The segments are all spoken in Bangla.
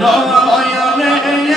নয়নে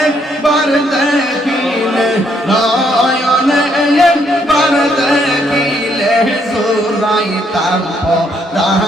একবার দেখিলে নয়নে একবার দেখিলে সুরাই তার পরাণ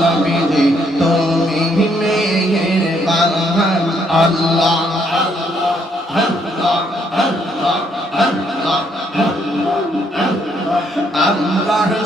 নবীজি তুমি মেহের বাহান আল্লাহ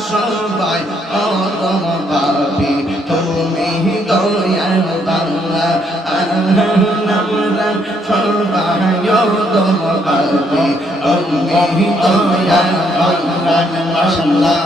সবাই পাপি নামরাম সর্বায়ত মহালকে অমোহিত অন্ধান মশলা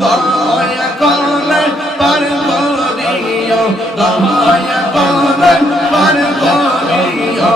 দয়া করে পার করিও দয়া করে পার করিও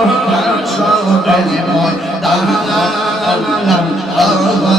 সবাই মই দাহালাম আল্লাহ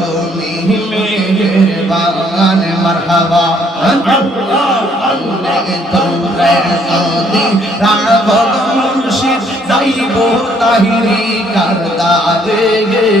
বাহিনী কারদা দেগে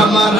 আমার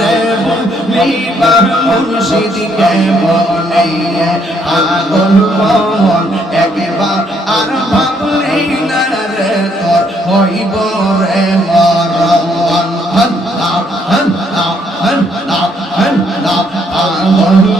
আর ভাবলেই না রে তোর হইব রে মরম হন লাভ হন লাভ হন লাভ হন লাভ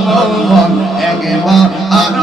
পাগল একবার আর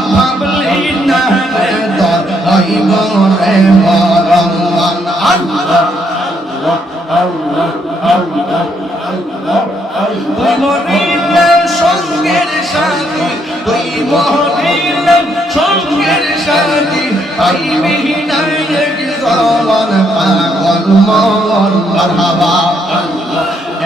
তুই মরিলেন সঙ্গের সাথী তুই মরিলেন সঙ্গের সাথী, তাই মিহিনায় কি জবান পাগল মন মারহাবা।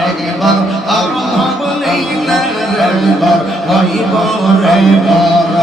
একবার আল্লাহ বলিলেন রেবার হইব রেবার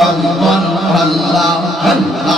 মাথা লাগবে না।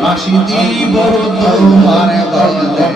ফাঁসি দিব তোমার গলদে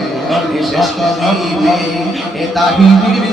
শেষ করিবে এ তাহিনীর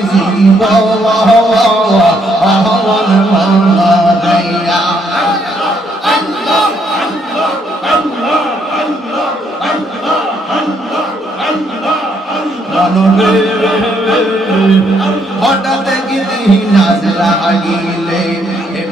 হঠাৎ কি দিহি নাজরা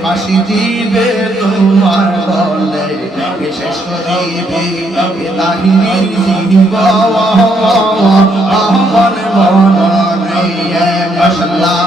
ফাঁসি দিবে তোমার বলে শেষ করিবে তাহিনীর জীব আহ্বান মন মশাল্লাহ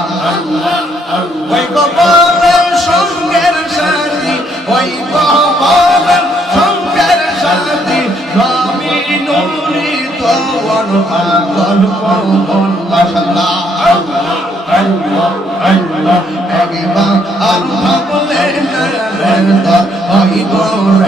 ওই কপালের সঙ্গের সাথী, ওই কপালের সঙ্গের সাথী নবী নুরি তোর পাগল মন মাশাল্লাহ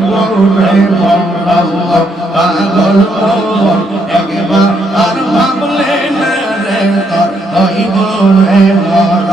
নুরি তোর পাগল মাশাল্লাহ একবার আর ভাবলে ভাবলে রে তোর ওই মরে মরণ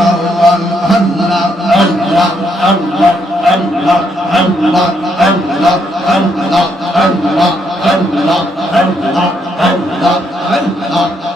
আল্লাহ আল্লাহ আল্লাহ আল্লাহ আল্লাহ আল্লাহ আল্লাহ আল্লাহ আল্লাহ আল্লাহ আল্লাহ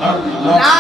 আল্লাহ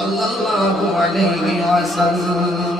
সাল্লাল্লাহু আলাইহি ওয়াসাল্লাম।